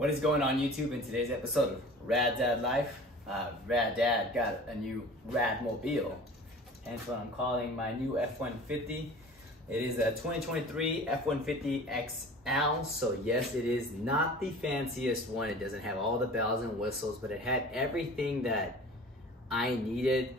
What is going on YouTube in today's episode of Rad Dad Life? Uh, Rad Dad got a new Rad Mobile, hence what I'm calling my new F-150. It is a 2023 F-150 XL, so yes, it is not the fanciest one. It doesn't have all the bells and whistles, but it had everything that I needed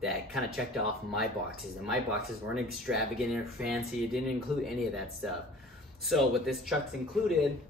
that kind of checked off my boxes. And my boxes weren't extravagant or fancy. It didn't include any of that stuff. So what this truck's included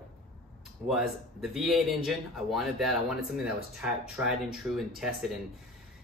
was the V8 engine. I wanted that. I wanted something that was tried and true and tested and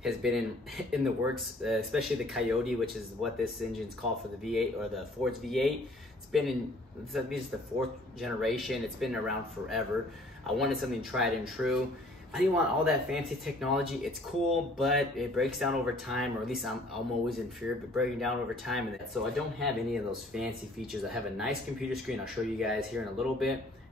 has been in, in the works, uh, especially the Coyote, which is what this engine's called for the V8 or the Ford's V8. It's been in, this is the fourth generation. It's been around forever. I wanted something tried and true. I didn't want all that fancy technology. It's cool, but it breaks down over time, or at least I'm, I'm always in fear of breaking down over time. And so I don't have any of those fancy features. I have a nice computer screen. I'll show you guys here in a little bit.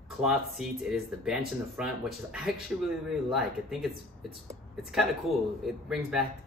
Cloth seats. It is the bench in the front, which I actually really, really like. I think it's it's it's kind of cool. It brings back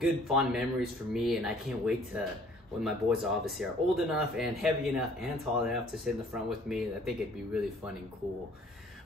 good fond memories for me, and I can't wait to when my boys obviously are old enough and heavy enough and tall enough to sit in the front with me. I think it'd be really fun and cool.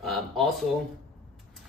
Um, also,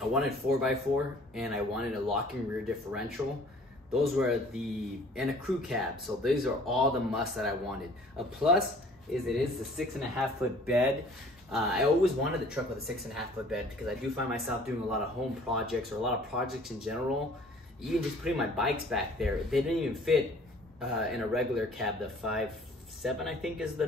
I wanted 4x4 and I wanted a locking rear differential. Those were the, and a crew cab. So these are all the musts that I wanted. A plus is it is the six and a half foot bed. Uh, I always wanted the truck with a six and a half foot bed because I do find myself doing a lot of home projects or a lot of projects in general. Even just putting my bikes back there, they didn't even fit uh, in a regular cab. The five seven I think is the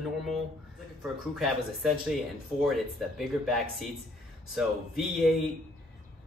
normal. Looking for a crew cab is essentially, and Ford it's the bigger back seats. So V8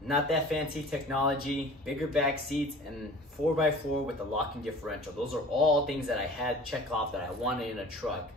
not that fancy technology, bigger back seats, and 4x4 with the locking differential. Those are all things that I had check off that I wanted in a truck.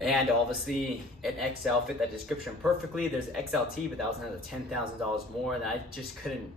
And obviously, an XL fit that description perfectly. There's XLT, but that was another $10,000 more, and I just couldn't,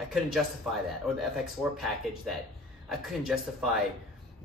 I couldn't justify that. Or the FX4 package that I couldn't justify.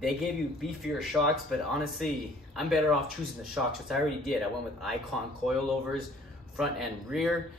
They gave you beefier shocks, but honestly, I'm better off choosing the shocks, which I already did. I went with Icon coilovers, front and rear,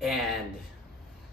and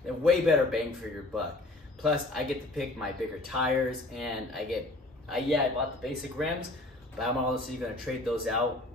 a way better bang for your buck. Plus, I get to pick my bigger tires, and I get, uh, yeah, I bought the basic rims, but I'm obviously gonna trade those out.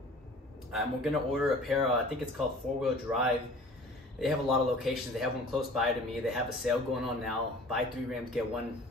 Um, we're gonna order a pair of, I think it's called four wheel drive. They have a lot of locations. They have one close by to me. They have a sale going on now. Buy three rims, get one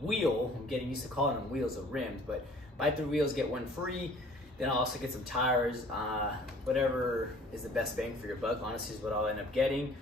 wheel. I'm getting used to calling them wheels or rims, but buy three wheels, get one free. Then I'll also get some tires. Uh, whatever is the best bang for your buck, honestly, is what I'll end up getting.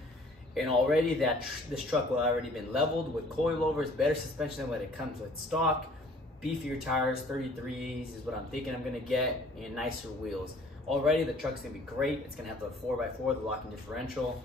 And already that tr this truck will already been leveled with coilovers, better suspension than what it comes with stock. Beefier tires, 33s is what I'm thinking I'm gonna get, and nicer wheels. Already the truck's gonna be great. It's gonna have the 4x4, the locking differential.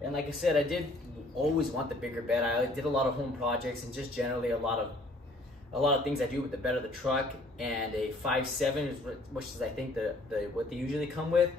And like I said, I did always want the bigger bed. I did a lot of home projects and just generally a lot of a lot of things I do with the bed of the truck and a 5.7, which is I think the, the what they usually come with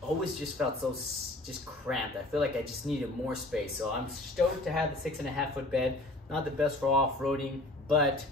always just felt so just cramped. I feel like I just needed more space. So I'm stoked to have the six and a half foot bed. Not the best for off-roading, but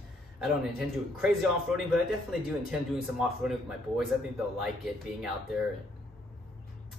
I don't intend doing crazy off-roading, but I definitely do intend doing some off-roading with my boys. I think they'll like it, being out there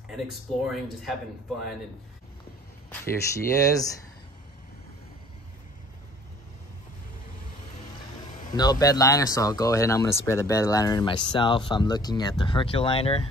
and exploring, just having fun. And Here she is. No bed liner, so I'll go ahead and I'm gonna spray the bed liner in myself. I'm looking at the Herculiner.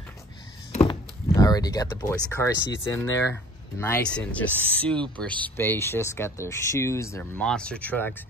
I already got the boys' car seats in there. Nice and just super spacious. Got their shoes, their monster trucks.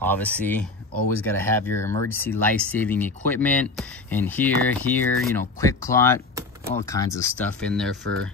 Obviously, always got to have your emergency life-saving equipment. And here, here, you know, QuikClot, all kinds of stuff in there for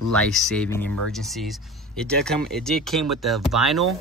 life-saving emergencies. It did come, it did came with the vinyl,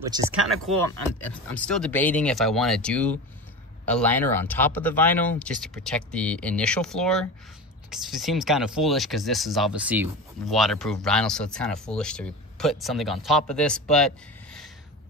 which is kind of cool. I'm, I'm still debating if I want to do a liner on top of the vinyl just to protect the initial floor it seems kind of foolish because this is obviously waterproof vinyl, so it's kind of foolish to put something on top of this, but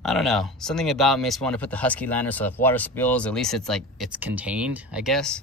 I don't know. Something about makes me want to put the Husky liner so if water spills, at least it's like, it's contained, I guess.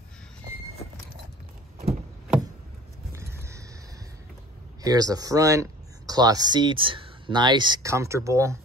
Here's the front, cloth seats, nice, comfortable.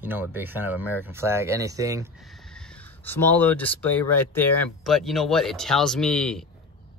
You know, a big fan of American flag, anything. Small little display right there, but you know what? It tells me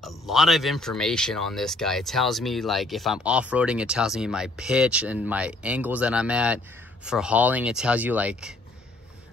a lot of information on this guy. It tells me like if I'm off-roading, it tells me my pitch and my angles that I'm at. For hauling, it tells you like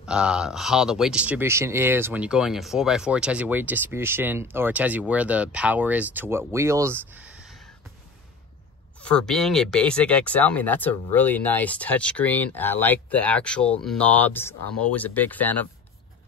uh, how the weight distribution is. When you're going in 4x4, it tells you weight distribution or it tells you where the power is to what wheels. for being a basic XL, I mean, that's a really nice touchscreen. I like the actual knobs. I'm always a big fan of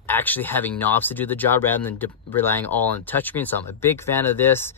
actually having knobs to do the job rather than relying all on touchscreen. So I'm a big fan of this.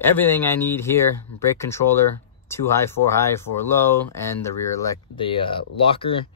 Everything I need here, brake controller, two high, four high, four low, and the rear elect the uh, locker.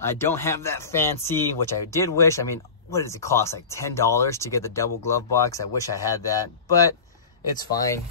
I don't have that fancy, which I did wish. I mean, what does it cost? Like $10 to get the double glove box. I wish I had that, but it's fine.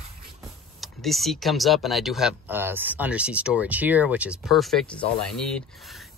This seat comes up and I do have uh, under seat storage here, which is perfect. Is all I need.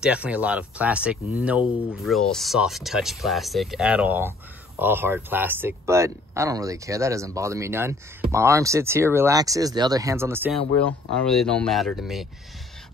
Definitely a lot of plastic. No real soft touch plastic at all. All hard plastic, but I don't really care. That doesn't bother me none. My arm sits here, relaxes. The other hand's on the steering wheel. I really don't matter to me.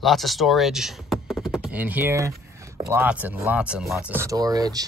Lots of storage in here. Lots and lots and lots of storage.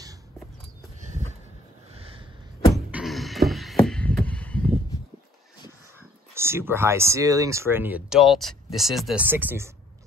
super high ceilings for any adult. This is the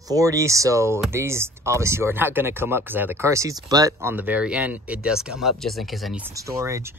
6040, so these obviously are not gonna come up because I have the car seats, but on the very end, it does come up just in case I need some storage.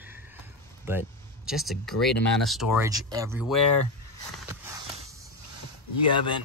But just a great amount of storage everywhere. You have a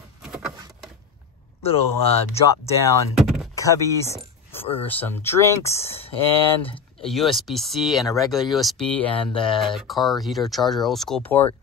little uh, drop down cubbies for some drinks and a USB-C and a regular USB and the car heater charger old school port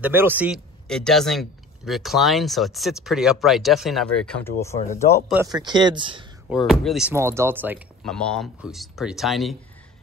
the middle seat, it doesn't recline, so it sits pretty upright. Definitely not very comfortable for an adult, but for kids or really small adults like my mom, who's pretty tiny,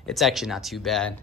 it's actually not too bad.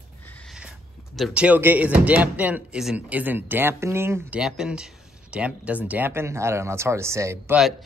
The tailgate isn't dampening, isn't isn't dampening, dampened, damp doesn't dampen. I don't know, it's hard to say, but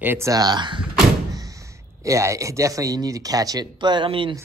it's uh, yeah, it definitely you need to catch it. But I mean,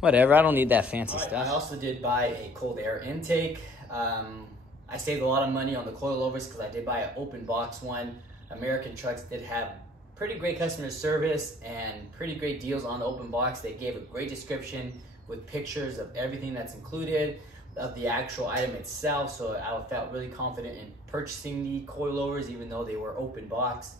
whatever. I don't need that fancy stuff. I also did buy a cold air intake. Um, I saved a lot of money on the coilovers because I did buy an open box one. American Trucks did have pretty great customer service and pretty great deals on the open box. They gave a great description with pictures of everything that's included, of the actual item itself. So I felt really confident in purchasing the coilovers even though they were open box.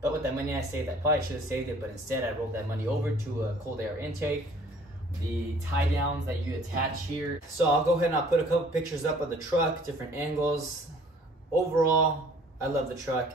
But with that money I saved, I probably should have saved it, but instead I rolled that money over to a cold air intake the tie downs that you attach here. So I'll go ahead and I'll put a couple pictures up of the truck, different angles. Overall, I love the truck.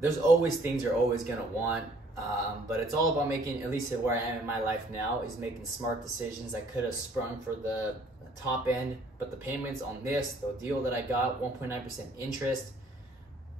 There's always things you're always gonna want, um, but it's all about making, at least where I am in my life now, is making smart decisions. I could have sprung for the top end, but the payments on this, the deal that I got, 1.9% interest,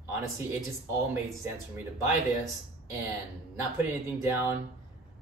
honestly, it just all made sense for me to buy this and not put anything down,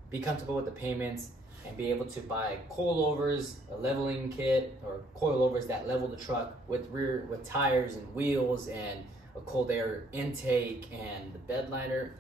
be comfortable with the payments, and be able to buy coilovers, a leveling kit, or coilovers that level the truck with rear with tires and wheels and a cold air intake and the bed liner.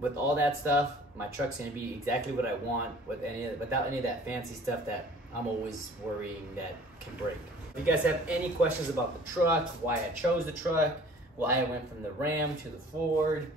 With all that stuff, my truck's gonna be exactly what I want with any without any of that fancy stuff that I'm always worrying that can break. If you guys have any questions about the truck, why I chose the truck, why I went from the Ram to the Ford,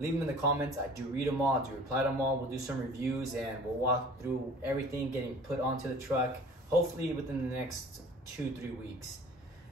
leave them in the comments. I do read them all, I do reply to them all. We'll do some reviews and we'll walk through everything getting put onto the truck, hopefully within the next two, three weeks.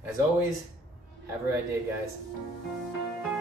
As always, have a great day, guys.